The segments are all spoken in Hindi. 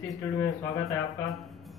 सी स्टूडियो में स्वागत है आपका।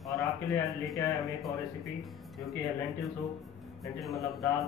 और आपके लिए लेके आए हम एक और रेसिपी जो कि है लेंटिल सूप लेंटिल मतलब दाल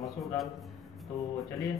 मसूर दाल। तो चलिए,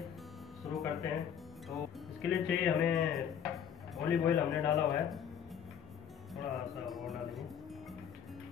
शुरू करते हैं। तो इसके लिए चाहिए हमें ऑलिव ऑयल हमने डाला हुआ है। थोड़ा सा और डालेंगे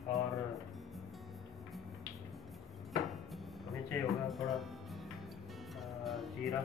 और हमें चाहिए होगा थोड़ा जीरा।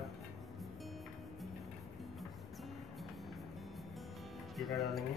जीरा डालेंगे।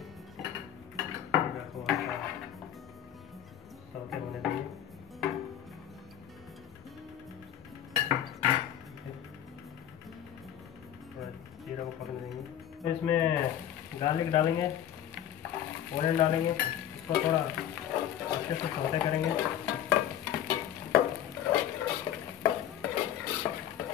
हल्का होने थोड़ा जीरा को पकड़ देंगे तो इसमें गार्लिक डालेंगे ओनियन डालेंगे, इसको थोड़ा अच्छे से सौते करेंगे।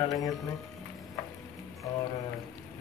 डालेंगे इसमें और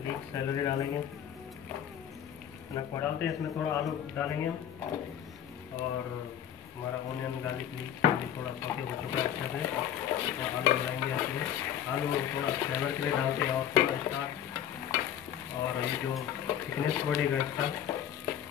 लीक सैलरी डालेंगे। नक डालते हैं, इसमें थोड़ा आलू डालेंगे हम। और, हमारा ऑनियन, गार्लिक लीक भी थोड़ा पके हो चुका है अच्छे से। तो आलू डालेंगे इसमें आलू थोड़ा फ्लेवर के लिए डालते हैं और थोड़ा स्टार्ट और ये जो थिकनेस बढ़ेगा इसका,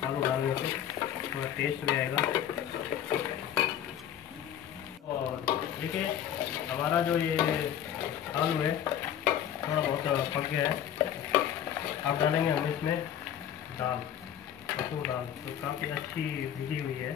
आलू डालने से थोड़ा टेस्ट भी आएगा। और देखिए, हमारा जो ये आलू है थोड़ा बहुत पक गया है। अब डालेंगे हम इसमें दाल मसूर दाल जो काफ़ी अच्छी भिजी हुई है।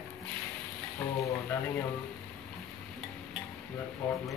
तो डालेंगे हम इधर पॉट में।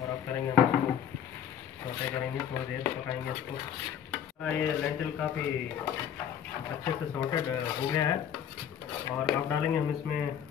और अब करेंगे हम इसको सोते करेंगे थोड़ी देर पकाएँगे इसको। हाँ, ये लेंटिल काफ़ी अच्छे से सॉर्टेड हो गया है। और अब डालेंगे हम इसमें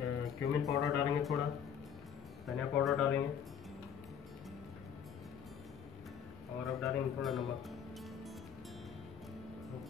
क्यूमिन पाउडर डालेंगे थोड़ा, धनिया पाउडर डालेंगे। और अब डालेंगे थोड़ा नमक।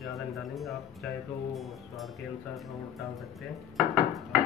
ज़्यादा नहीं डालेंगे, आप चाहे तो स्वाद के अनुसार और डाल सकते हैं।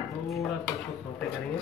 थोड़ा सा इसको सौते करेंगे।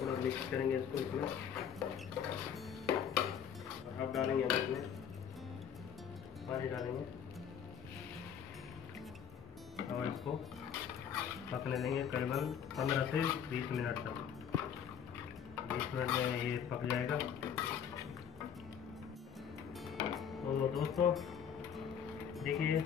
थोड़ा मिक्स करेंगे इसको इसमें। और अब डालेंगे हम इसमें पानी डालेंगे। और इसको पकने देंगे करीबन पंद्रह से बीस मिनट तक। बीस मिनट में ये पक जाएगा। तो दोस्तों, देखिए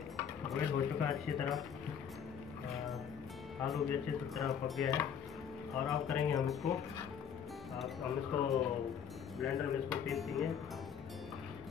बॉयल हो चुका है अच्छी तरह। आलू भी अच्छी तरह पक गया है। और आप करेंगे हम इसको, आप, हम इसको ब्लेंडर में इसको पीस देंगे।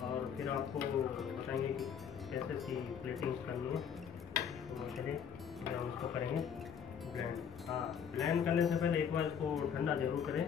और फिर आपको बताएँगे कि कैसे सी प्लेटिंग करनी है। तो चलिए, फिर हम इसको करेंगे। ब्लेंड हाँ ब्लेंड करने से पहले एक बार इसको ठंडा ज़रूर करें,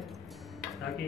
ताकि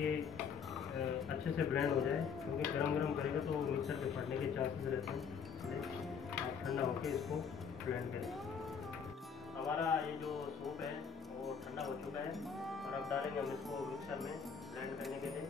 अच्छे से ब्लेंड हो जाए, क्योंकि गरम गरम करेगा तो मिक्सर के फटने के चांसेस रहते हैं। आप ठंडा होकर इसको ब्लेंड करें। हमारा ये जो सूप है, वो ठंडा हो चुका है, और अब डालेंगे हम इसको मिक्सर में ब्लेंड करने के लिए।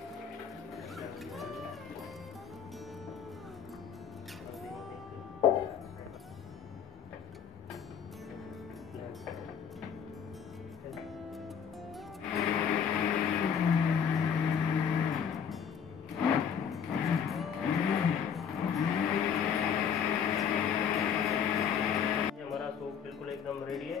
एकदम रेडी है।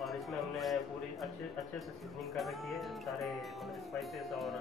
और इसमें हमने पूरी अच्छे अच्छे से सीजनिंग कर रखी है। सारे मतलब स्पाइसेस और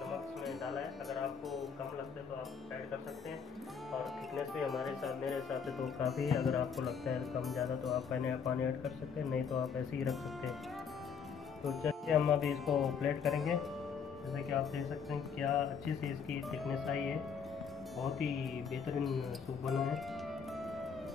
नमक इसमें डाला है। अगर आपको कम लगता है तो आप ऐड कर सकते हैं। और थिकनेस भी हमारे साथ, मेरे हिसाब से तो काफ़ी है। अगर आपको लगता है कम ज़्यादा तो आप पहले पानी ऐड कर सकते हैं, नहीं तो आप ऐसे ही रख सकते हैं। तो चलिए हम अभी इसको प्लेट करेंगे। जैसे कि आप देख सकते हैं क्या अच्छी से इसकी थिकनेस आई है। बहुत ही बेहतरीन सूप बना है।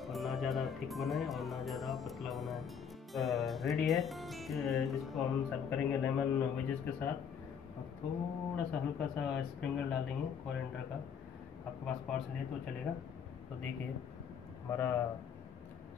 और ना ज़्यादा थिक बना है और ना ज़्यादा पतला बना है रेडी है? इसको हम सर्व करेंगे लेमन वेजेस के साथ। और थोड़ा सा हल्का सा स्प्रिंगल डालेंगे कोरिएंडर का। आपके पास पार्सल है तो चलेगा। तो देखिए, हमारा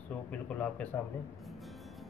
सूप बिल्कुल आपके सामने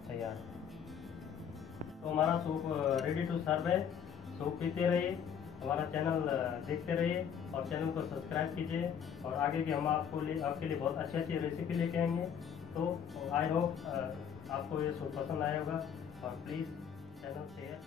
तैयार है। तो हमारा सूप रेडी टू सर्व है। सूप पीते रहिए। हमारा चैनल देखते रहिए और चैनल को सब्सक्राइब कीजिए और आगे भी हम आपको लिए आपके लिए बहुत अच्छी अच्छी रेसिपी लेके आएँगे। तो आई होप आपको ये सब पसंद आया होगा और प्लीज़ चैनल शेयर